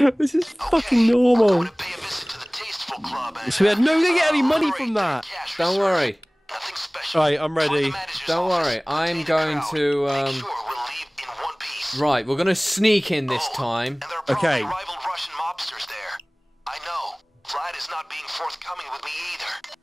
this is fucking normal. to pay a visit to the Tasteful Club. And, So we had no, we didn't get any money from that. Don't worry. Nothing. Right, I'm ready. Don't worry, I'm going to, um, sure we'll leave in one piece. Right, we're gonna sneak in this Oh, time. And there are probably Okay. rival Russian mobsters there. I know. Vlad is not being forthcoming with me either.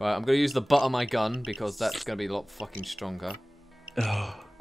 Right, I'm gonna use the butt of my gun because that's gonna be a lot fucking stronger.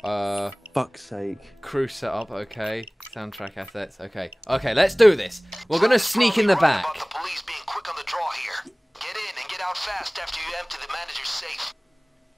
Uh, Fuck's sake. crew setup, okay. Soundtrack assets, okay. Okay, let's do this. We're gonna sneak in the back. About the police being quick on the draw here. Get in and get out fast after you empty the manager's safe.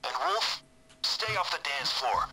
And Wolf, stay off the dance floor.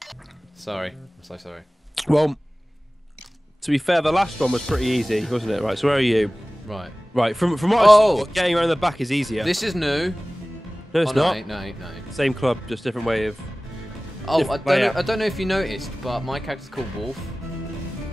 Sorry, I'm so sorry. Well, to be fair, the last one was pretty easy, wasn't it? Right, so where are you? Right. Right, from from what Oh. I see, getting around the back is easier. This is new. no, it's oh, no, not. no, no. Same club, just different way of. Oh, I don't know. I don't know if you noticed, but my character's called Wolf.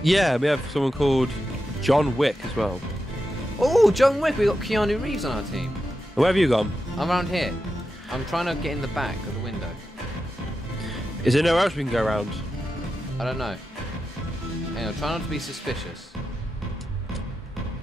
Yeah, we have someone called John Wick as well. Oh, John Wick. We got Keanu Reeves on our team. Where have you gone? I'm around here. I'm trying to get in the back of the window. Is there nowhere else we can go around? I don't know. Hang on, try not to be suspicious.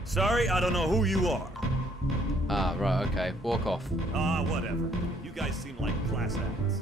Sorry, I don't know who you are. Ah, right, okay. Walk off. Ah, whatever. You guys seem like class acts.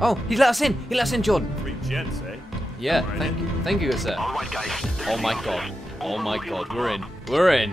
Oh, he let us in. He let us in, Jordan. Three gents, eh? Yeah, Alright. thank you. Thank you, good sir. All right, guys. Oh my god. Oh my god. We're in. We're in.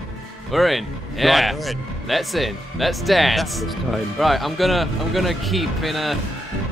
We're in. Yeah. we're in. Let's in. Let's dance. This time. Right, I'm gonna I'm gonna keep in a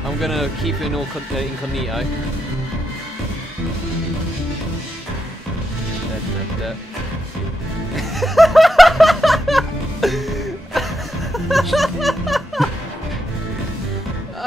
I'm gonna keep in all uh, incognito. Da, da, da.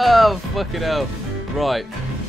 oh fucking hell! Right,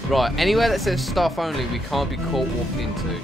right. Anywhere that says staff only, we can't be caught walking into.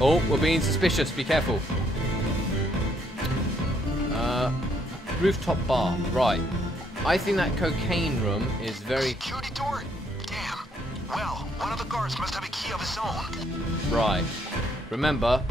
Oh, we're being suspicious. Be careful. Uh, rooftop bar. Right. I think that cocaine room is very Security door? Damn. Well, one of the guards must have a key of his own. right. Remember,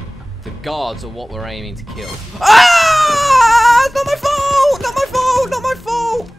the guards are what we're aiming to kill. Ah! Not my fault! Not my fault! Not my fault!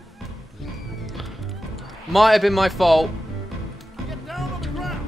Might have been my fault.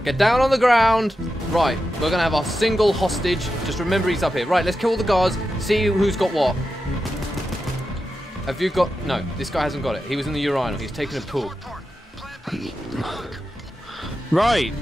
Get down on the ground. Right, we're gonna have our single hostage. Just remember he's up here. Right, let's kill the guards. See who's got what. Have you got? No, this guy hasn't got it. He was in the urinal. He's taking a pool. Right.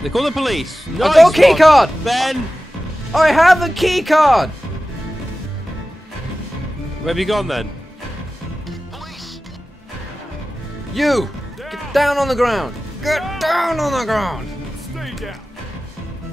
They call the police. I've got a Nice key card. Ben, I have a key card. where have you gone then? Police! You get down on the ground. Get down on the ground. Stay down.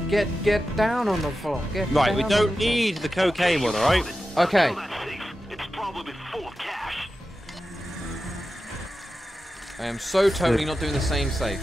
Get get down on the floor. Get Right, we don't the need the cocaine one, alright? Okay. It's probably full of cash. I am so totally not doing the same safe.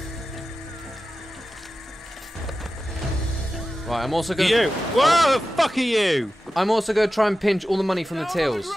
Right, I'm also gonna. You. Whoa, the fuck are you? I'm also gonna try and pinch all the money from the tills.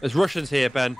There's Russians here, Ben.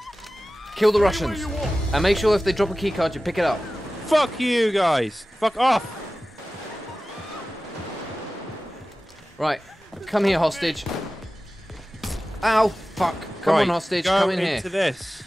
Kill the Russians, and make sure if they drop a key card, you pick it up. Fuck you guys. Fuck off. Right, come here, hostage. Ow, fuck. Come right, on, hostage. Go Come in here. into this.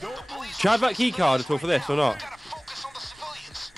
Do you have that key card at all for this or not? Gotta focus on the civilians.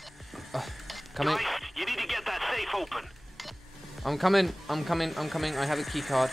Come in. You need to get that safe open. I'm coming. I'm coming. I'm coming. I have a key card.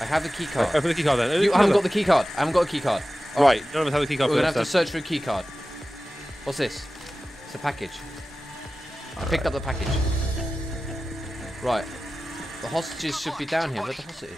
I have a key card. Open the key card then. You haven't got the key card. I haven't got a key card. Right, none of us have the key card We're gonna have to search for a key card. What's this? It's a package. I picked up the package. Right. The hostages should be down here. Where's the hostage?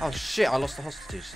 Oh shit! I lost the hostages.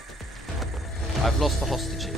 I've lost the hostages.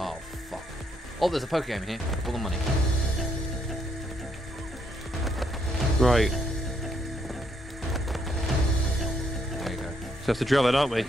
Oh fuck. Oh, there's a poker game in here. All the money. Right. There you go. So have to drill then, aren't we?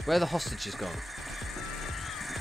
Excellent. Where are the hostages gone?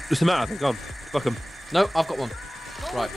Just a matter, I think. Gone. Fuck 'em. No, I've got one. Right.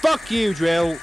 Fuck you, drill.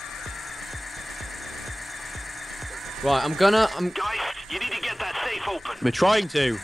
Right. I'm gonna. I'm. Guys, you need to get that safe open. We're trying to.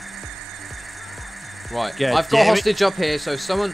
Right. Yeah, I've got damn it. hostage up here, so if someone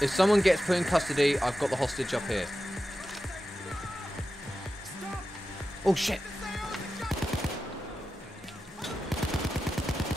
if someone gets put in custody, I've got the hostage up here. Oh shit.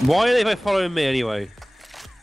Why are they following me anyway?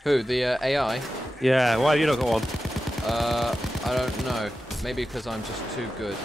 Who? The uh, AI? Yeah, why have you not got one? Uh I don't know. Maybe because I'm just too good.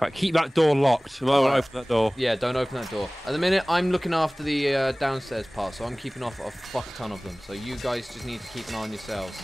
Right, keep that door locked. I might want to open that door. Yeah, don't open that door. At the minute, I'm looking after the uh, downstairs part, so I'm keeping off a fuck ton of them. So you guys just need to keep an eye on yourselves.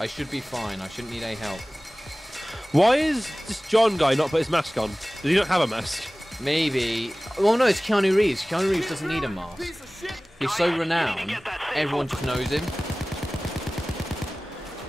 I should be fine. I shouldn't need any help. Why is this John guy not put his mask on? Does he not have a mask? Maybe. Oh no, it's Keanu Reeves. Keanu Reeves doesn't need a mask. He's so renowned. Everyone just knows him.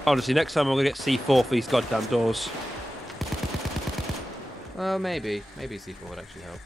Honestly, next time I'm gonna get C4 for these goddamn doors. Well, maybe. Maybe C4 would actually help.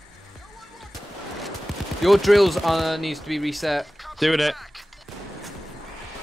Your drills uh, needs to be reset. Doing it.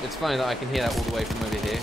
It's funny that I can hear that all the way from over here.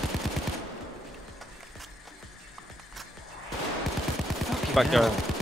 Fucking Back hell. going.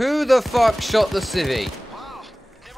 Who the fuck shot the civvy?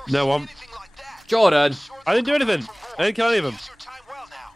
No one. anything like that. Jordan. I didn't do anything. I didn't kill any of them. Use your time well now.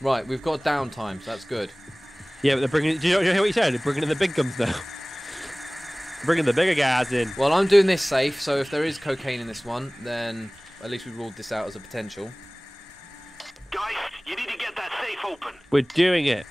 Right, we've got downtime, so that's good. Yeah, but they're bringing. Do you, know, do you hear what he said? They're bringing in the big guns now. bringing the bigger guys in. Well, I'm doing this safe, so if there is cocaine in this one, then at least we ruled this out as a potential. Guys, you need to get that safe open. We're doing it.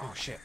Oh shit.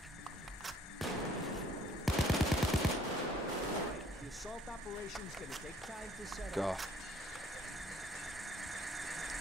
The assault operation's gonna take time to set up. God.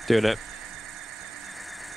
Doing it.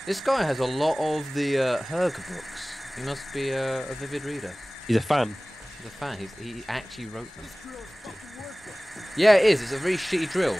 This guy has a lot of the uh, Herg books. He must be uh, a vivid reader. He's a fan. He's a fan. He's, he actually wrote them. This drill's fucking worthless. Yeah, it is. It's a very shitty drill.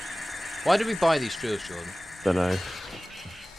Why did we buy these drills, Jordan? Don't know.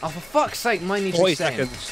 Oh, for fuck's sake, mine needs to 40 seconds.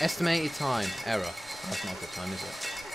Estimated time. Error. That's not a good time, is it?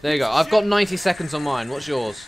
There you go. I've got 90 seconds on mine. What's yours?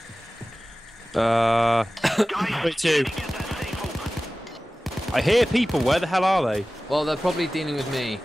Uh, Guys, 22. you need to get that safe open. I hear people. Where the hell are they? Well, they're probably dealing with me.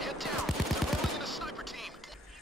Get down. They're rolling in a sniper.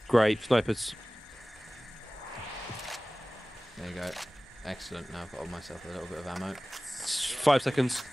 Great snipers. There you go. Excellent. Now I've got myself a little bit of ammo. Five seconds.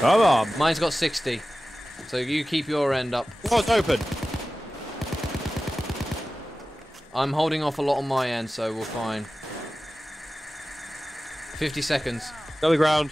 Come on. Mine's got 60. So you keep your end up. Oh, it's open. I'm holding off a lot on my end, so we're fine. 50 seconds. Go to the ground.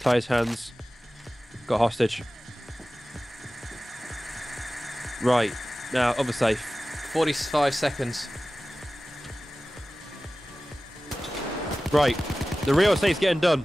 Tie his hands. Got hostage. Right. Now, other safe. 45 seconds. Right. The real safe's getting done.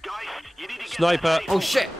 Guys, you get Sniper. Oh shit!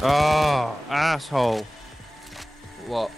Oh, asshole. What?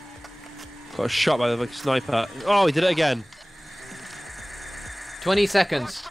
Got shot by the sniper. Oh, he did it again. 20 seconds.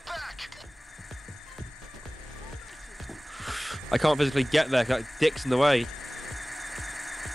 I can't physically get there 'cause that dick's in the way.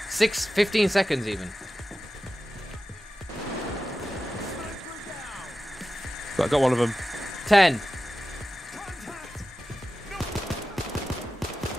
Six, 15 seconds even. I got one of them. 10.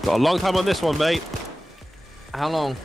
Got a long time on this one, mate. How long?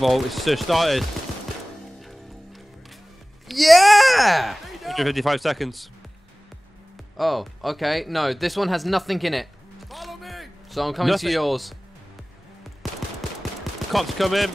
Well, it's just started. Yeah! 155 seconds. Oh, okay. No, this one has nothing in it. Follow me! So I'm coming Nothing. to yours. Cops come in.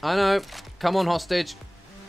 I know. Come on, hostage.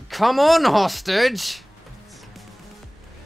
Come on, hostage!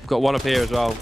Got one up here as well.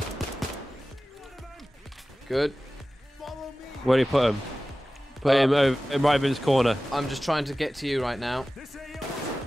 Good. Where do you put him? Put him over, in right in his corner. I'm just trying to get to you right now. This AO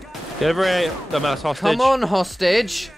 got Get over here, dumbass hostage. Come on, hostage!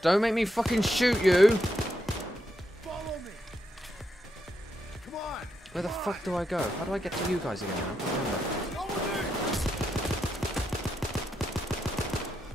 Don't make me fucking shoot you! follow me! Come on! Where the fuck do I go? How do I get to you guys again? I don't remember. Go with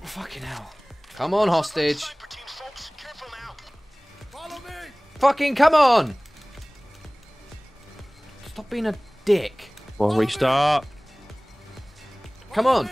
me! Fucking hell. Come on, hostage. Sniper team, folks. Careful now. Follow me! Fucking come on! Stop being a dick. Well, restart. Come on.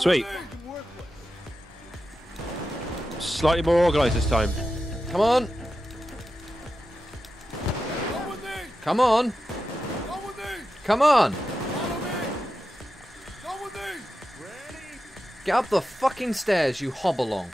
Sweet. Slightly more organised this time. Come on. Come on. Go with me! Come on. Follow me! Go with me! Ready? Get up the fucking stairs, you hobblong.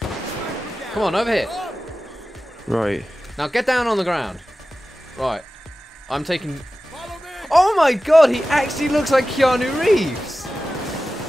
Come on, over here. Right. Now get down on the ground. Right. I'm taking... Oh my god, he actually looks like Keanu Reeves.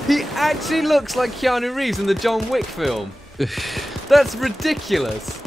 He actually looks like Keanu Reeves in the John Wick film. That's ridiculous.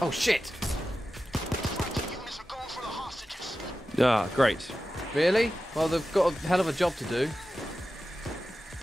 Oh shit. Striking units are going for the hostages. Ah, great. Really? Well, they've got a hell of a job to do.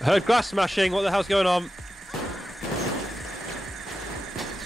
I heard glass smashing. What the hell's going on?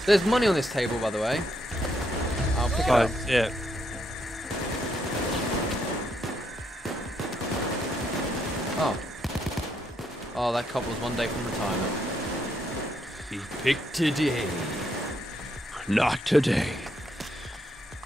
There's money on this table, by the way. I'll pick it Oh, up. yeah. Oh. Oh, that couple's one day from retirement. He picked today. Not today.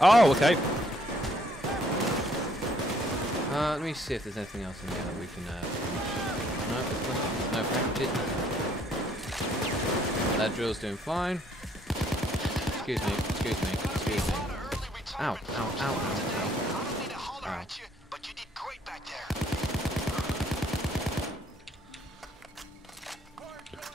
Oh, okay. Uh, let me see if there's anything else in here that we can. Uh, no. No nothing. That drill's doing fine. Excuse me. Excuse me. Excuse me. Ow! Ow! Ow! Ow! I don't mean to holler Ow.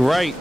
Great.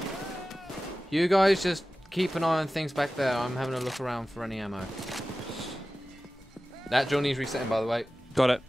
You guys just keep an eye on things back there. I'm having a look around for any ammo. That drill needs resetting, by the way. Got it.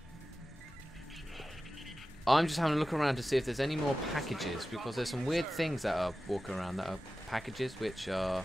I'm just having a look around to see if there's any more packages because there's some weird things that are walking around that are packages which are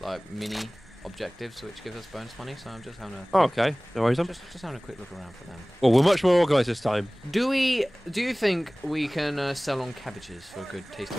like mini objectives which give us bonus money. So I'm just having a Oh, okay. No worries. Just just having a quick look around for them. Well, we're much more organised this time. Do we? Do you think we can uh, sell on cabbages for a good tasty?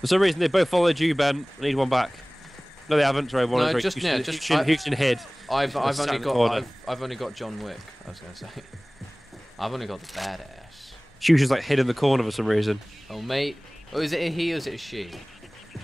For some reason, they both followed you, Ben. I need one back. No, they haven't. Sorry, one No, of them. just- Houston, yeah, just- Houston, I- Houston hid. I've Let's I've stand only in got. I've, I've only got John Wick. I was gonna say. I've only got the badass. Houston's like hid in the corner for some reason. Oh mate, oh is it a he or is it a she?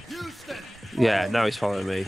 Houston! Yeah, now he's following me.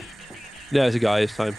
No, it's a guy this time.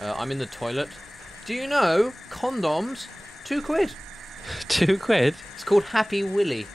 Uh, I'm in the toilet. Do you know condoms? Two quid. Two quid. It's called Happy Willy.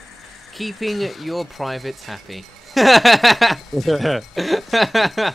Keeping your privates happy.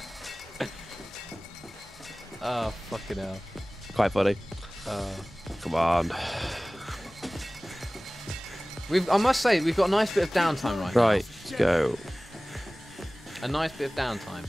Oh, fucking hell. Quite funny. Uh, Come on. we've, I must say, we've got a nice bit of downtime right, Right, let's go. A nice bit of downtime.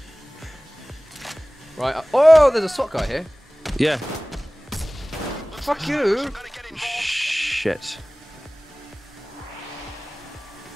Right. uh- oh, there's a SWAT guy here. Yeah. Fuck you. Gotta get involved. Shit.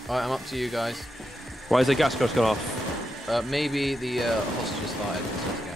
Alright, I'm up to you guys. Why is the gas gone off? Uh, maybe the uh. Let's go.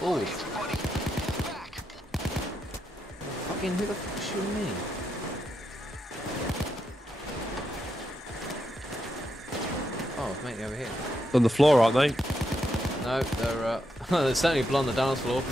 Oh, fucking who the fuck is shooting me? Oh, mate, over here. On the floor, aren't they? No, they're uh, they're certainly blood on the dance floor.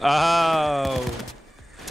Oh.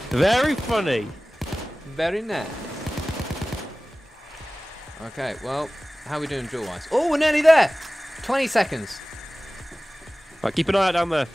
Very funny. Very nice. Okay, well, how are we doing drill wise? Oh, we're nearly there. 20 seconds. Right, keep an eye out down there.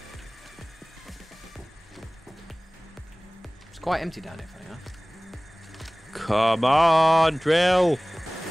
It's quite empty down here, funny enough. Come on, drill.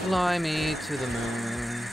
Fly me to the moon.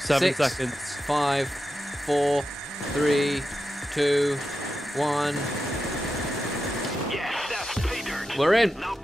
Seven Six. seconds. Five, four, three, two, one. Yes, that's pay dirt. We're in. Now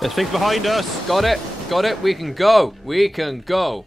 There's things behind us. Got it. Got it. We can go. We can go.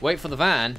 Wait for the van.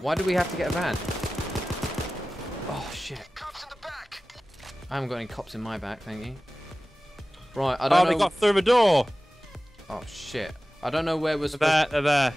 Why do we have to get a van? Oh shit. Cops in the back. I haven't got any cops in my back, thank you. Right, I oh, don't Oh, know. they got through the door. Oh shit. I don't know where we're supposed. there. They're there.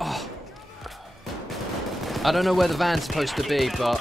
Oh. I don't know where the van's supposed to be, but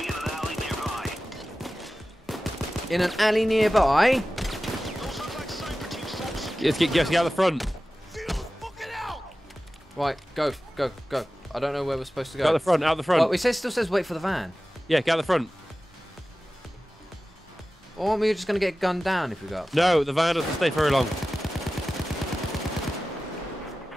in an alley nearby. Those look like sniper teams. Let's get, get out the front. Right, go, go, go. I don't know where we're supposed to go. Out the front. Out the front. Oh, it says still says wait for the van. yeah, get out the front. Or we're just gonna get gunned down if we go up. No, the van doesn't stay very long.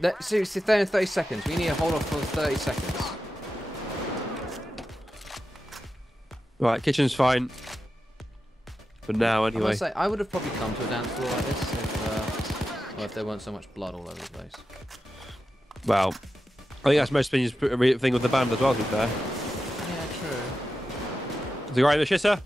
Let, seriously, stay in 30 seconds. We need to hold off for 30 seconds. Right, kitchen's fine. For now, I anyway. must say, I would have probably come to a dance floor like this if, uh, well, if there weren't so much blood all over the place. Well, I think that's most things thing with the band as well. To be fair, Yeah, true. is he right in the shitter?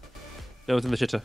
No one's in the shitter.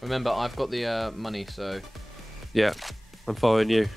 Remember, I've got the uh, money, so Yeah, I'm following you.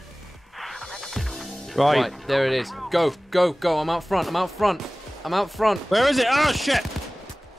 Right. Right, there it is. Go, go, go. I'm out front. I'm out front. I'm out front. Where is it? Oh shit!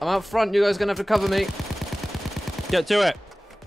I'm out front. You guys are gonna have to cover me. Get to it.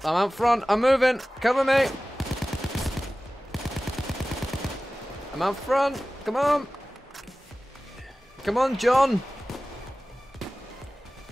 I'm out front. I'm moving. Cover me. I'm out front. Come on. Come on, John.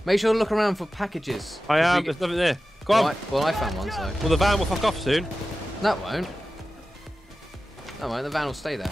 Make sure to look around for packages. I am. There's nothing there. Go on. Right, well, I found one, so. Well, the van will fuck off soon. That won't. That won't. The van will stay there.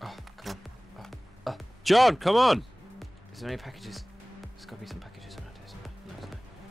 Oh, come on. Oh, oh. John, come on. Is there any packages? There's got to be some packages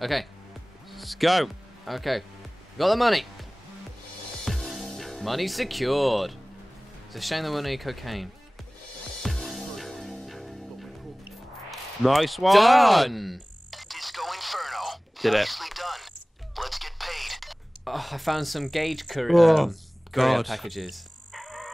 Okay. Let's go. Okay. Got the money. Money secured. It's a shame there weren't any cocaine. Nice one. Done! Disco Inferno. Did it. Nicely done. Let's get paid. Oh, I found some Gage courier, Oh, um, courier God. packages.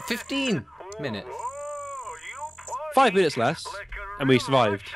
15 minutes. Five minutes less, and we survived.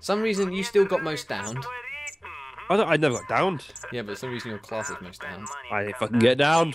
Some reason you still got most downed. I, I never got downed. Yeah, but some reason your class is most downed. I didn't fucking get downed.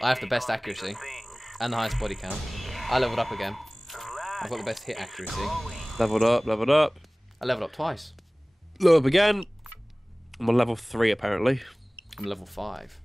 I have the best accuracy and the highest body count. I leveled up again. I've got the best hit accuracy. Leveled up, leveled up. I leveled up twice. Level up again. I'm on level three apparently. I'm level 5.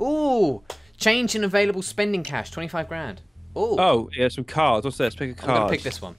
Ooh! Change in available spending cash, 25 grand. Ooh. Oh, yeah, some cards. What's this? Pick a I'm gonna pick this one.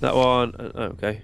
That one. uh, oh, okay.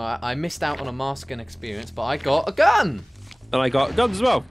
Uh, I missed out on a mask and experience, but I got a gun! And I got guns as well.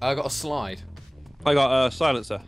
I got a slide. I got a silencer.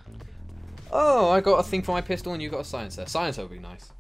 Oh, I got a thing for my pistol and you got a silencer. Silencer would be nice.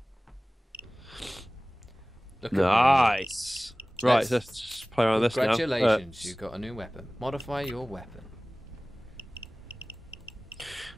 Look. Nice. Right, Let's- let's just play around this now. Uh, Congratulations, you got a new weapon. Modify your weapon.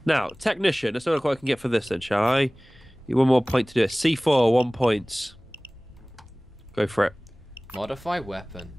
now, technician. Let's look what I can get for this then, shall I? You one more point to do it. C4, one point. Go for it. Modify weapon.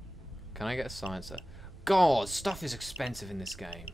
Can I get a silencer? God, stuff is expensive in this game.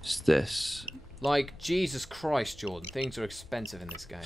It's this. Like, Jesus Christ, Jordan. Things are expensive in this game.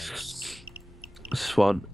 This one.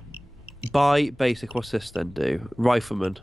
Buy basic. What's this then do? Rifleman.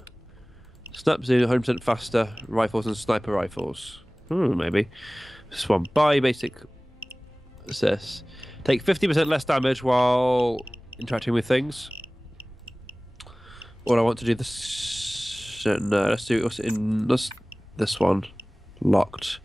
Snap zoom 100% faster. Rifles and sniper rifles. Hmm, maybe. This one. Buy basic. What's this? Take 50% less damage while interacting with things. Or I want to do this. No, let's do what's in this. This one. Locked.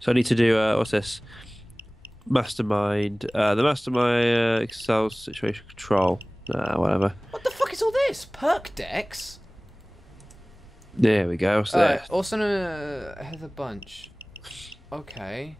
So I need to do. Uh, what's this? Mastermind. Uh, the mastermind uh, excels situation control. Nah, whatever. What the fuck is all this? Perk decks? There we go. What's Uh, also known uh, a Heather Bunch. Okay.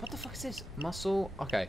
What the fuck is this? Muscle? Okay.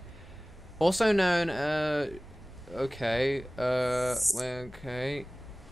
Also known, uh, okay, uh, okay.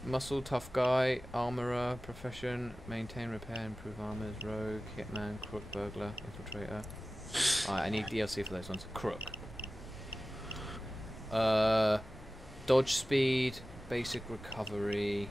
Muscle, tough guy, armorer, profession, maintain, repair, improve armors, rogue, hitman, crook, burglar, infiltrator. Alright, I need DLC for those ones. Crook. Uh, dodge speed, basic recovery.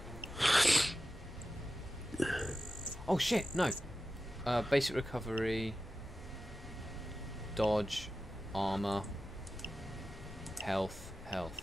Oh shit, no. Uh, basic recovery, dodge, armor, health, health.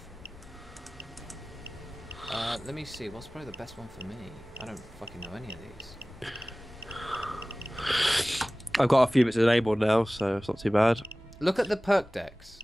Uh, let me see, what's probably the best one for me? I don't fucking know any of these. I've got a few bits enabled now, so it's not too bad. Look at the perk decks.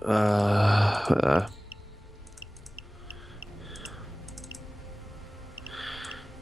Uh, uh.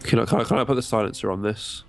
Can I, can, I, can I put the silencer on this?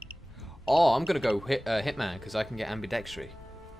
Oh, I'm gonna go hit, uh, Hitman because I can get ambidextry.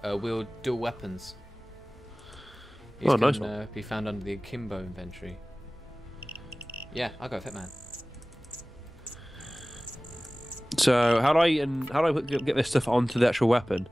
Uh, wield dual weapons. These Oh, can nice one. uh, be found under the akimbo inventory. Yeah, I'll go with Hitman. So how do I and how do I get this stuff onto the actual weapon?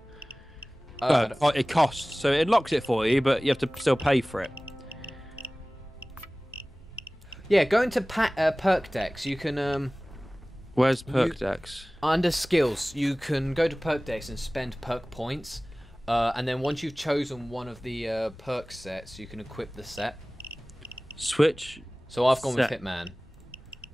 Uh, Uh, oh, it costs, so it unlocks it for you, but you have to still pay for it. yeah, go into pa- uh, perk decks. You can um, Where's perk You- decks? under skills. You can go to perk decks and spend perk points. Uh, and then once you've chosen one of the uh, perk sets, you can equip the set. Switch. So I've gone Set. with Hitman.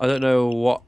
I don't know what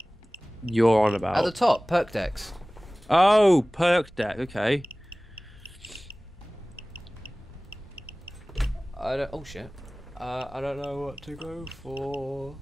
you're on about. At the top, perk decks. Oh, perk deck. Okay. I don't. Oh shit. Uh, I don't know what to go for.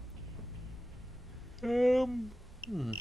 Um. Hmm.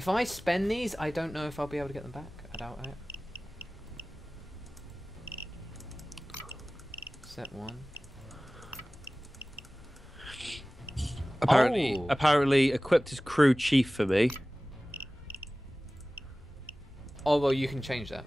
If I spend these, I don't know if I'll be able to get them back. I doubt it. Set one. Apparently, Oh. apparently, equipped as crew chief for me. Oh well, you can change that.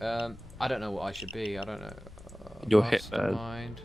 Um, I don't know what I should be. I don't know. Uh, You're hitman.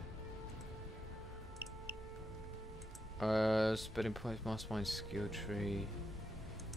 Uh, spreading points, mastermind skill tree.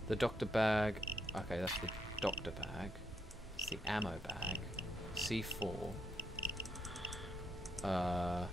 The doctor bag. Okay, that's the doctor bag. It's the ammo bag. C4. Uh,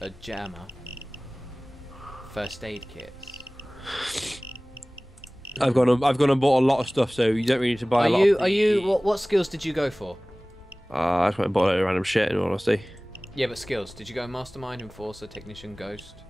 a jammer. First aid kits. I've gone and I've gone and bought a lot of stuff, so you don't really need to buy Are a lot. you? of Are you? What? What skills did you go for? Uh, I just went and bought a random shit. In all honesty. Yeah, but skills. Did you go mastermind, enforcer, technician, ghost?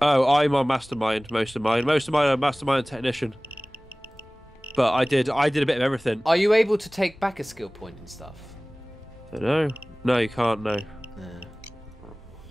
Oh, I'm on mastermind. Most of mine. Most of mine are mastermind technician. But I did. I did a bit of everything. Are you able to take back a skill point and stuff? No. No, you can't. No.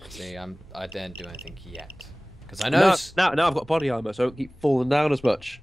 See, I'm I didn't do anything yet because I know. Now, now, now I've got body armor, so I don't keep falling down as much.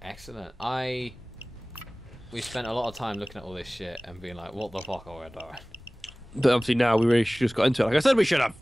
Excellent. I we spent a lot of time looking at all this shit and being like, what the fuck are we doing? But obviously now we really just got into it. Like I said, we should have.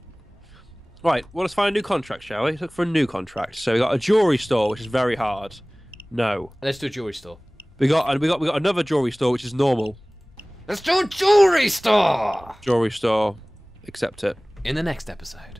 Right. Well, let's find a new contract, shall we? Let's look for a new contract. So we got a jewelry store, which is very hard. No. Let's do a jewelry store. We got and we got we got another jewelry store, which is normal Let's do a jewelry store jewelry store. Accept it. in the next episode.